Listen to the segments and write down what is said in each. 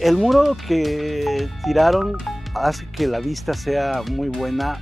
El muro que tiraron hace que la vista sea muy buena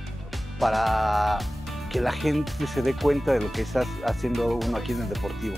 para que la gente se dé cuenta de lo que está haciendo uno aquí en el Deportivo.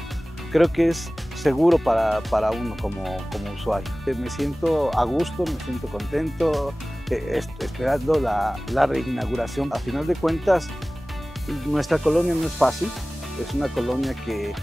Creo que es seguro para, para uno como, como, usuario. Me siento a gusto, me siento contento, eh, esperando la, la reinauguración. A final de cuentas, nuestra colonia no es fácil, es una colonia que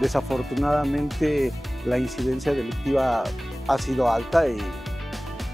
desafortunadamente la incidencia delictiva ha sido alta y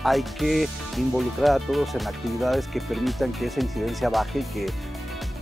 hay que involucrar a todos en actividades que permitan que esa incidencia baje y que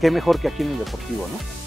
qué mejor que aquí en el Deportivo, ¿no?